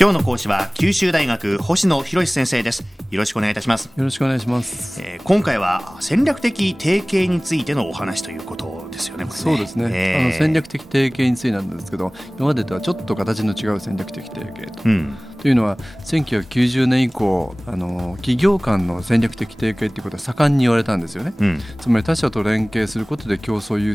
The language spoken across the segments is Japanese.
今日の講師は九州大学星野博先生です。よろしくお願いいたします。よろしくお願いします、えー、今回は戦略的提携についてのお話ということですよね、ね、そうですね、えー、あの戦略的提携についてなんですけど今までとはちょっと形の違う戦略的提携と、うん、というのは1990年以降あの企業間の戦略的提携ということは盛んに言われたんですよね、うん、つまり他社と連携することで競争優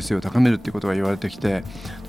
勢を高めるということが言われてきて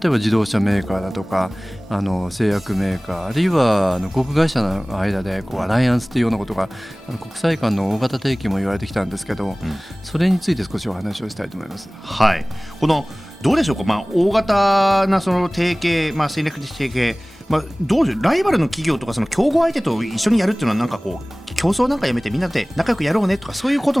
例えば自動車メーカーだとかあの製薬メーカーあるいはあの航空会社の間でこうアライアンスというようなことがあの国際間の大型提携も言われてきたんですけど、うん、それについて少しお話をしたいと思います。はい。このどうでしょうか、まあ、大型なその提携、まあ、戦略的提携まあ、どうでライバルの企業とかその競合相手と一緒にやるっていうのはなんかこう競争なんかやめてみんなで仲良くやろうねとかそういうこと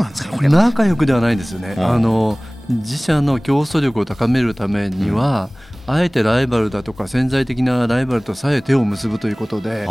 なんですかね仲良くではないですよね、うん、あの自社の競争力を高めるためには、うん、あえてライバルだとか潜在的なライバルとさえ手を結ぶということで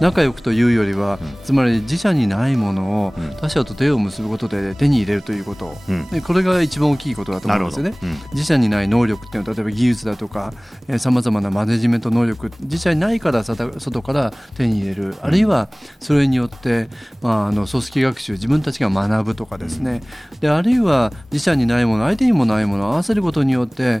仲良くというよりは、うん、つまり自社にないものを他社と手を結ぶことで手に入れるということ、でこれが一番大きいことだと思うんですよね。自社にない能力っていうのは例えば技術だとかさまざまなマネジメント能力自社にないから外から手に入れる。あるいはそれによって、まあ、あの組織学習自分たちが学ぶとかですね。であるいは自社にないもの相手にもないものを合わせることによって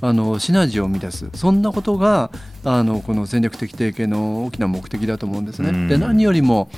あのシナジーを生み出すそんなことがあのこの戦略的提携の大きな目的だと思うんですね。で何よりも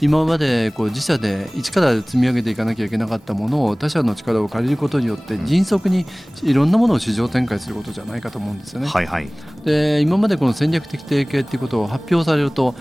今までこう自社で一から積み上げていかなきゃいけなかったものを他社の力を借りることによって迅速にいろんなものを市場展開することじゃないかと思うんですよね。はいはい、で今までこの戦略的提携っていうことを発表されると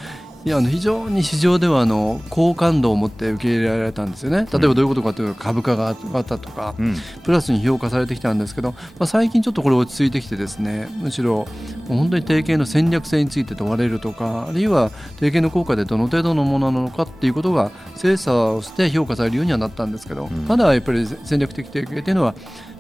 いやあの非常に市場ではあの好感度を持って受け入れられたんですよね、例えばどういうことかというと株価が上がったとか、うん、プラスに評価されてきたんですけど、まあ、最近ちょっとこれ落ち着いてきてですねむしろ本当に提携の戦略性について問われるとかあるいは提携の効果でどの程度のものなのかっていうことが精査をして評価されるようにはなったんですけど、うん、まだやっぱり戦略的提携というのは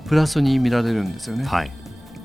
プラスに見られるんですよね。はい。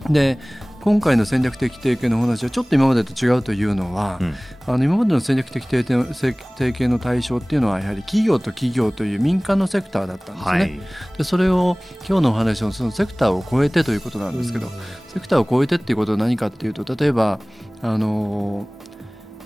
で今回の戦略的提携の話はちょっと今までと違うというのは、うん、あの今までの戦略的提携の対象っていうのはやはり企業と企業という民間のセクターだったんですね。はい、でそれを今日のお話のそのセクターを超えてということなんですけど、うん、セクターを超えてっていうことは何かっていうと例えばあの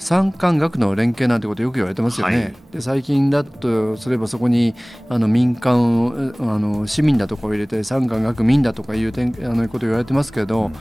産官学の連携なんてことよく言われてますよね、はい、で最近だとすればそこにあの民間あの市民だとかを入れて産官学民だとかいう点あのこと言われてますけど、うん、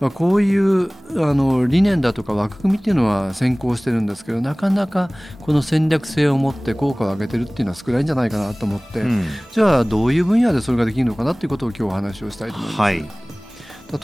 まあ、こういうあの理念だとか枠組みっていうのは先行してるんですけどなかなかこの戦略性を持って効果を上げてるっていうのは少ないんじゃないかなと思って、うん、じゃあどういう分野でそれができるのかなっていうことを今日お話をしたいと思います。はい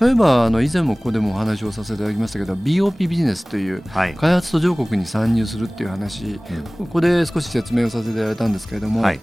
例えばあの以前もここでもお話をさせていただきましたけど BOP ビジネスという開発途上国に参入するっていう話、はい、ここで少し説明をさせていただいたんですけれども、はい、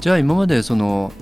じゃあ今までその、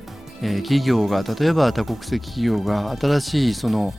えー、企業が例えば多国籍企業が新しいその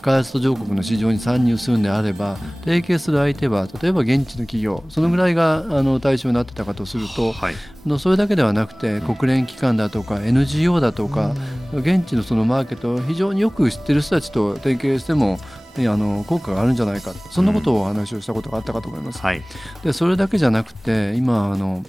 開発途上国の市場に参入するんであれば提携する相手は例えば現地の企業そのぐらいがあの対象になってたかとすると、はい、それだけではなくて国連機関だとか NGO だとか現地のそのマーケットを非常によく知ってる人たちと提携してもあの効果があるんじゃないかそんなことをお話をしたことがあったかと思います。うんはい、でそれだけじゃなくて今あの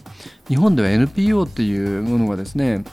日本では NPO っていうものがですね、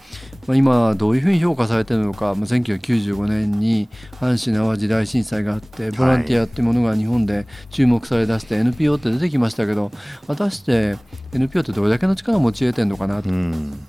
まあ、今どういうふうに評価されているのか、まあ、1995年に阪神・淡路大震災があってボランティアっていうものが日本で注目されだして NPO って出てきましたけど果たして NPO ってどれだけの力を持ち得てるのかなと。うん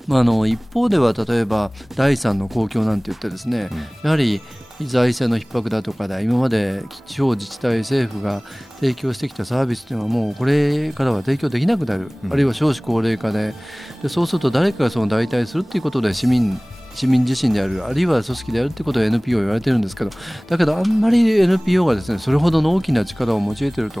まあ、あの一方では例えば第三の公共なんて言ってですね、やはり財政の逼迫だとかで今まで地方自治体政府が提供してきたサービスというのはもうこれからは提供できなくなる、うん、あるいは少子高齢化で。でそうすると誰かがその代替するということで市民市民自身であるあるいは組織であるということを NPO 言われてるんですけどだけどあんまり NPO がですねそれほどの大きな力を用いていると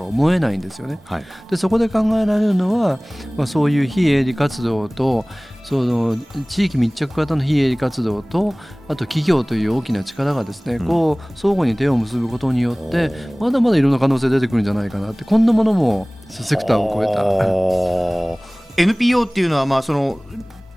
は思えないんですよね。はい、でそこで考えられるのは、まあ、そういう非営利活動とその地域密着型の非営利活動とあと企業という大きな力がですね、うん、こう相互に手を結ぶことによってまだまだいろんな可能性出てくるんじゃないかなってこんなものもセクターを超えた。NPO っていうのはまあその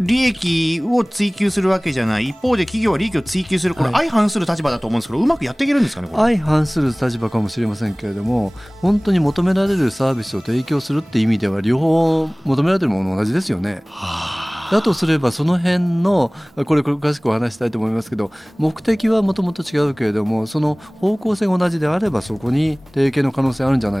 利益を追求するわけじゃない。一方で企業は利益を追求するこれ相反する立場だと思うんですけど、はい、うまくやっていけるんですかね相反する立場かもしれませんけれども本当に求められるサービスを提供するっていう意味では両方求められてるもの同じですよね。はあだとすればその辺のこれ詳しくお話したいと思いますけど目的はもともと違うけれどもその方向性が同じであればそこに提携の可能性あるんじゃな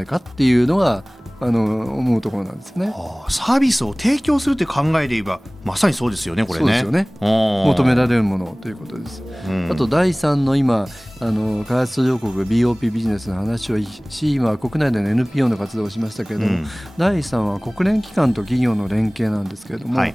いかっていうのがあの思うところなんですね。サービスを提供するという考えで言えばまさにそうですよねこれね。そうですよね求められるものということです。うん、あと第3の今あの開発途上国 BOP ビジネスの話をし今国内での NPO の活動をしましたけれども、うん、第3は国連機関と企業の連携なんですけれども、はい、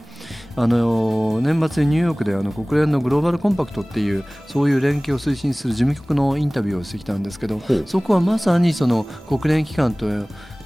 あの年末にニューヨークであの国連のグローバルコンパクトっていうそういう連携を推進する事務局のインタビューをしてきたんですけどそこはまさにその国連機関と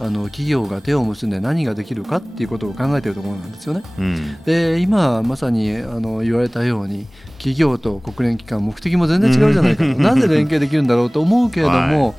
あの企業が手を結んで何ができるかっていうことを考えているところなんですよね。うん、で今まさにあの言われたように企業と国連機関目的も全然違うじゃないかと、な ぜ連携できるんだろうと思うけれども、はい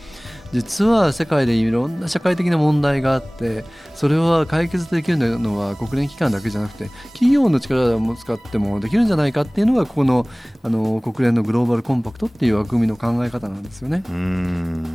実は世界でいろんな社会的な問題があってそれは解決できるのは国連機関だけじゃなくて企業の力を使ってもできるんじゃないかっていうのがここのあの国連のグローバルコンパクトっていう枠組みの考え方なんですよね。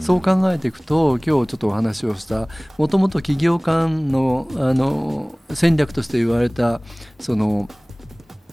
そう考えていくと今日ちょっとお話をしたもともと企業間のあの戦略として言われたその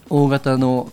大型の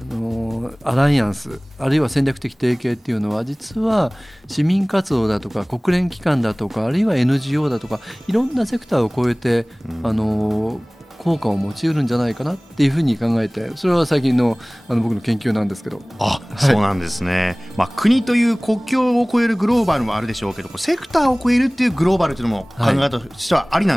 あのアライアンスあるいは戦略的提携っていうのは実は市民活動だとか国連機関だとかあるいは NGO だとかいろんなセクターを超えて、うん、あの効果を持ちうるんじゃないかなっていうふうに考えてそれは最近のあの僕の研究なんですけど。あ、はい、そうなんですね、まあ、国という国境を越えるグローバルもあるでしょうけどセクターを越えるっていうグローバルというのも考え方としてはありな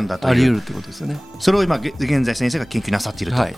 んだという、はい、あり得るってことですよね。それを今現在先生が研究なさっていると。はい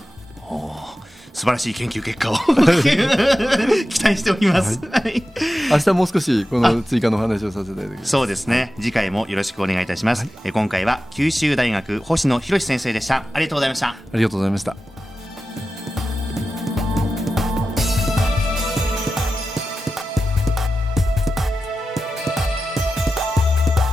素晴らしい研究結果を。期待しております、はい、明日もう少しこの追加の話をさせていただきます。そうですね。次回もよろしくお願いいたします、はい、今回は九州大学星野博先生でした。ありがとうございました。ありがとうございました